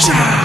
这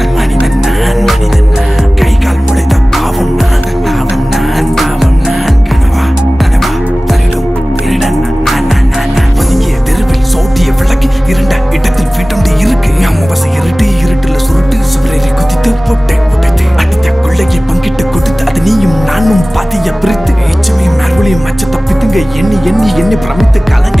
calendar.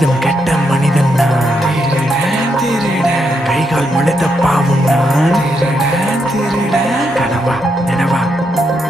மனதில் கெட்ட மனிதன் நான். கைகால் முளைத்த பாவம் நான். கனவா நினவா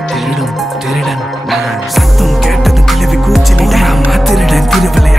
திருடும் திருடன் நான். சத்தம் கேட்டது கிளவி கூச்சலிடா மாத்திருடன் திருவிழா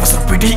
அவசர பிடி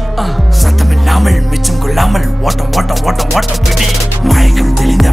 சத்தமில்லாமல் மிச்சம் கொள்ளாமல் ஓட்டம் ஓட்டம் ஓட்டம் ஓட்டம் பிடி மயக்கம் தெளிந்த